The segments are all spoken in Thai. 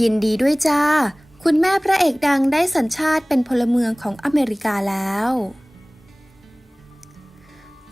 ยินดีด้วยจ้า คุณแม่พระเอกดังได้สัญชาติเป็นพลเมืองของอเมริกาแล้ว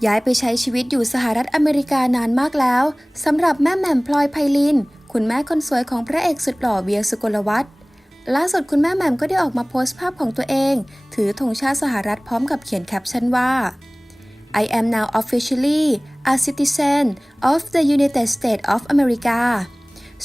ย้ายไปใช้ชีวิตอยู่สหรัฐอเมริกานานมากแล้วสำหรับแม่แหม่มพลอยไพลิน คุณแม่คนสวยของพระเอกสุดหล่อเวียสุกลวัฒน์ล่าสุดคุณแม่แหม่มก็ได้ออกมาโพสต์ภาพของตัวเอง ถือธงชาติสหรัฐพร้อมกับเขียนแคปชั่นว่า I am now officially a citizen of the United States of America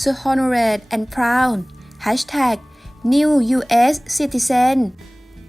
so honored and proud hashtag new US citizen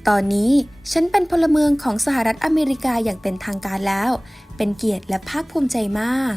ตอนนี้ฉันเป็นพลเมืองของสหรัฐอเมริกาอย่างเป็นทางการแล้ว เป็นเกียรติและภาคภูมิใจมาก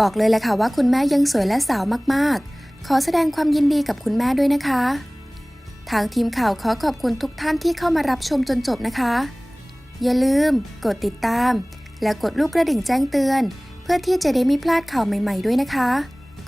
บอกเลยแหละค่ะว่าคุณแม่ยังสวยและสาวมากๆ ขอแสดงความยินดีกับคุณแม่ด้วยนะคะ ทางทีมข่าวขอขอบคุณทุกท่านที่เข้ามารับชมจนจบนะคะ อย่าลืม กดติดตาม และกดลูกกระดิ่งแจ้งเตือน เพื่อที่จะได้ไม่พลาดข่าวใหม่ ๆ ด้วยนะคะ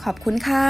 ขอบคุณค่ะ